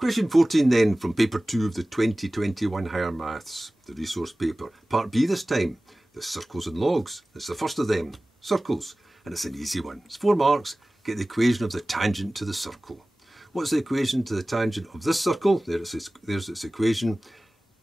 Question 14 then from paper 2 of the 2021 Higher Maths, the resource paper. Part B this time, the circles and logs. It's the first of them, circles, and it's an easy one. It's four marks, get the equation of the tangent to the circle. What's the equation to the tangent of this circle? There it's, there's its equation.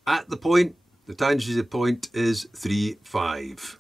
At the point, the tangent of the point is 3, 5.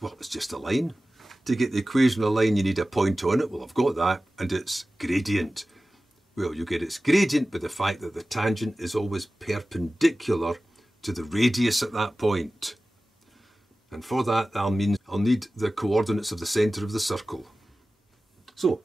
Well, it's just a line. To get the equation of a line, you need a point on it. Well, I've got that, and it's gradient. Well, you get its gradient by the fact that the tangent is always perpendicular to the radius at that point. And for that, I'll mean I'll need the coordinates of the centre of the circle. So,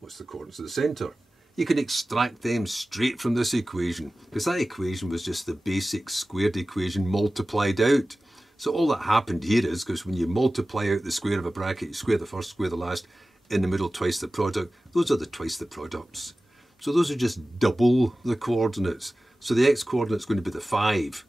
what's the coordinates of the centre? You can extract them straight from this equation, because that equation was just the basic squared equation multiplied out. So all that happened here is, because when you multiply out the square of a bracket, you square the first, square the last, in the middle twice the product, those are the twice the products. So those are just double the coordinates. So the x coordinate is going to be the 5.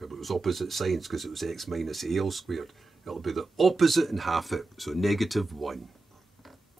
If it was opposite signs because it was x minus a all squared. It'll be the opposite and half it, so negative 1.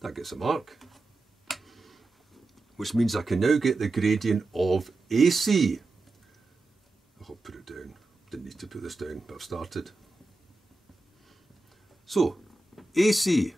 That gets a mark. Which means I can now get the gradient of AC. I'll put it down. Didn't need to put this down, but I've started. So, AC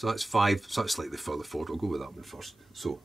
so that's 5, so that's slightly further forward. I'll go with that one first. So,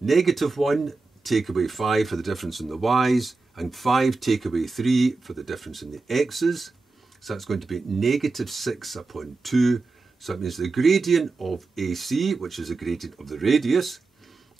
negative 1 take away 5 for the difference in the y's, and 5 take away 3 for the difference in the x's. So that's going to be negative 6 upon 2. So that means the gradient of AC, which is the gradient of the radius,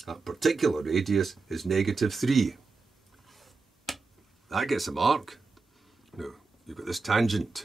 that particular radius is negative 3. That gets a mark. Now, you've got this tangent.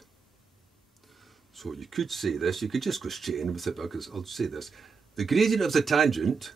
So you could say this, you could just go straight in with it because I'll say this. The gradient of the tangent,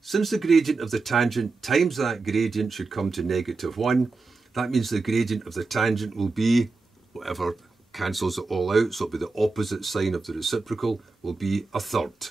since the gradient of the tangent times that gradient should come to negative 1, that means the gradient of the tangent will be whatever cancels it all out, so it'll be the opposite sign of the reciprocal, will be a third.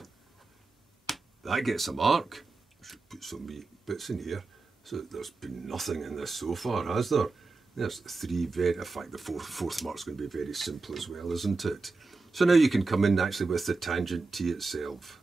That gets a mark. I should put some bits in here. So there's been nothing in this so far, has there? There's three very, in fact the fourth, fourth mark's going to be very simple as well, isn't it? So now you can come in actually with the tangent t itself.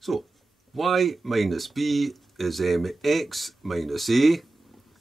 So y minus b is um, mx minus a,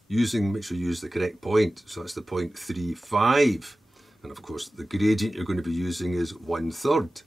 using, make sure you use the correct point, so that's the point 3, 5. And of course the gradient you're going to be using is one third.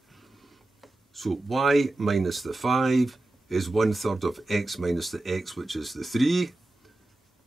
So y minus the 5 is one third of x minus the x, which is the 3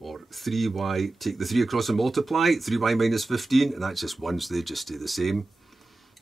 or 3y, take the 3 across and multiply, 3y minus 15, and that's just 1, so they just stay the same.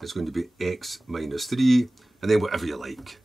It's going to be x minus 3, and then whatever you like.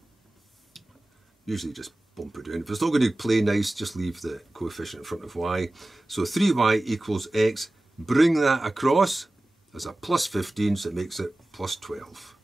Usually just bump it down. If it's not going to play nice, just leave the coefficient in front of y. So 3y equals x. Bring that across as a plus 15, so it makes it plus 12.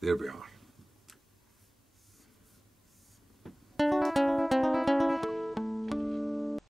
There we are.